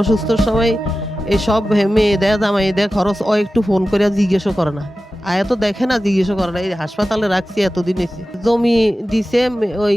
অসুস্থর সময় এই সব মেয়ে দেয় জামাই দেয় খরচ ও একটু ফোন করে জিজ্ঞেসও করে না। আয়া তো দেখে না জিজ্ঞেসও করে না, এই হাসপাতালে রাখছি, এতদিন এসে। জমি দিছে, ওই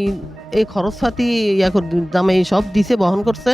এই খরচ পাতি ইয়া জামাই সব দিছে, বহন করছে,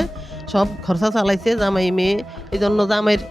সব খরচা চালাইছে জামাই মেয়ে। এই জন্য জামাইয়ের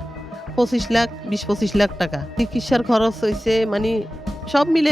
পঁচিশ লাখ, বিশ পঁচিশ লাখ টাকা। চিকিৎসার খরচ হয়েছে মানে সব মিলে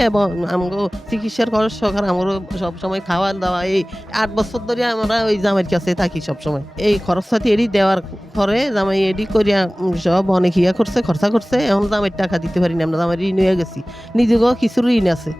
আমগো চিকিৎসার খরচ সরকার আমারও সব সময় খাওয়া দাওয়া এই আট বছর ধরে আমরা ওই জামাইয়ের কাছে থাকি সব সময়। এই খরচ পাতি এডি দেওয়ার পরে জামাই এডি করিয়া সব অনেক ইয়া করছে, খরচা করছে, এখন জামাইয়ের টাকা দিতে পারি না, আমরা জামাই ঋণ হয়ে গেছি। নিজেকেও কিছু ঋণ আছে।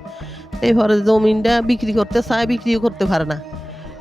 এরপরে জমিনটা বিক্রি করতে চায়, বিক্রিও করতে পারে না।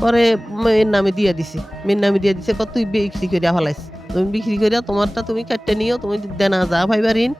পরে মেয়ের নামে দিয়ে দিছে। মেয়ের নামে দিয়ে দিছে কত তুই বিক্রি করিয়া ফেলাইস। তুমি বিক্রি করিয়া তোমারটা তুমি কাটতে নিও, তুমি দেনা যা ভাইবা ঋণ,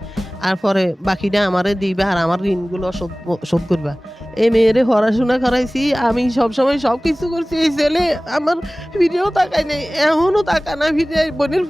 আর পরে বাকিটা আমারে দিবা আর আমার ঋণগুলো শোধ শোধ করবা। এই মেয়েরে পড়াশোনা করাইছি, আমি সবসময় সব কিছু করছি, এই ছেলে আমার ভিডিও তাকাই নেই এখনও তাকা না ভিডিও বোনের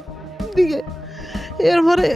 দিকে। এরপরে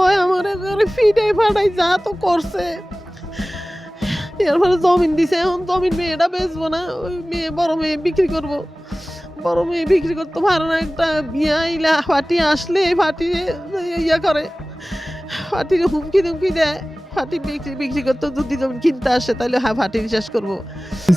ওই আমার ঘরে ফিডে ফাটাই যা তো করছে। এরপরে জমিন দিছে, এখন জমিন মেয়েটা বেচবো না, ওই মেয়ে বড় মেয়ে বিক্রি করব। বড় মেয়ে বিক্রি করতে পারে না। একটা বিয়ে আইলা ফাটি আসলে ফাটি ইয়া করে। ফাটির হুমকি টুমকি দেয়। ফাটি বিক্রি বিক্রি করতে যদি জমিন কিনতে আসে, তাহলে হ্যাঁ ফাটি শেষ করব।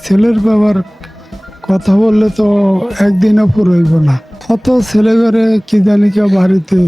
ছেলের বাবার কথা বললে তো একদিনও পুরোইব না। কত ছেলে ঘরে কি জানি কেউ বাড়িতে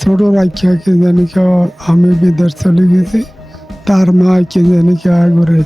ছোট রাখিয়া কি জানি কেউ আমি বিদেশ চলে গেছি, তার মা কি জানি কেউ করে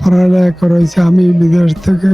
পড়ালেখা করাইছে, আমি বিদেশ থেকে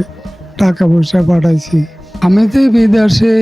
টাকা পয়সা পাঠাইছি। আমি তো বিদেশে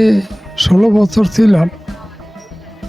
ষোলো বছর ছিলাম,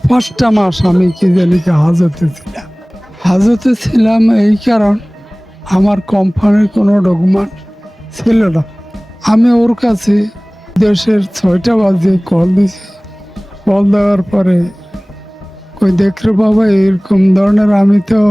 পাঁচটা মাস আমি কি জানি কে হাজতে ছিলাম। হাজতে ছিলাম এই কারণ আমার কোম্পানির কোনো ডকুমেন্ট ছিল না। আমি ওর কাছে দেশের ছয়টা বাজে কল দিছি। কল দেওয়ার পরে কই দেখরে বাবা, এরকম ধরনের আমি তো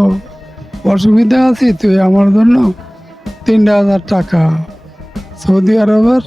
অসুবিধা আছি, তুই আমার জন্য তিন হাজার টাকা সৌদি আরবের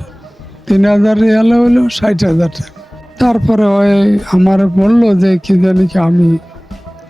তিন হাজার রিয়ালে হলো ষাট হাজার টাকা। তারপরে ওই আমার বলল যে, কি জানি কি আমি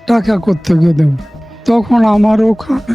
টাকা করতে গিয়ে দেব। তখন আমার ওখানে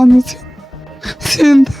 আমি চিন্তা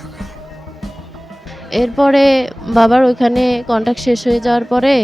এরপরে বাবার ওইখানে কন্ট্যাক্ট শেষ হয়ে যাওয়ার পরে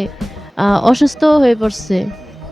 অসুস্থ হয়ে পড়ছে।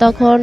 তখন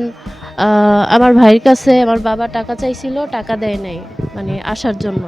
আমার ভাইয়ের কাছে আমার বাবা টাকা চাইছিল, টাকা দেয় নাই মানে আসার জন্য।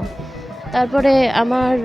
তারপরে আমার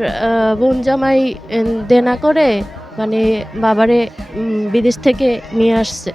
বোন জামাই দেনা করে মানে বাবারে বিদেশ থেকে নিয়ে আসছে।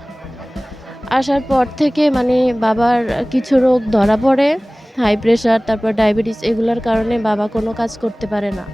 আসার পর থেকে মানে বাবার কিছু রোগ ধরা পড়ে হাই প্রেশার তারপর ডায়াবেটিস এগুলোর কারণে বাবা কোনো কাজ করতে পারে না।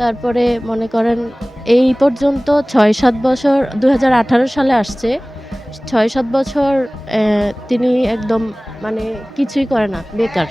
তারপরে মনে করেন এই পর্যন্ত ছয় সাত বছর দু হাজার আঠারো সালে আসছে, ছয় সাত বছর তিনি একদম মানে কিছুই করে না, বেকার।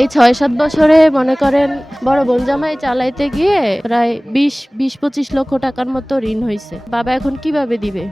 এই ছয় সাত বছরে মনে করেন বড় বোন জামাই চালাইতে গিয়ে প্রায় বিশ বিশ পঁচিশ লক্ষ টাকার মতো ঋণ হয়েছে বাবা এখন কীভাবে দিবে?